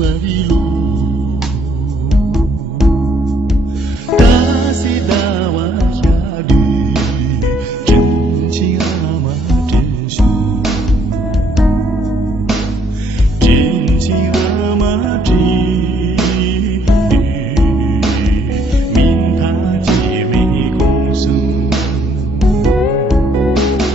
的路。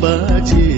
不急？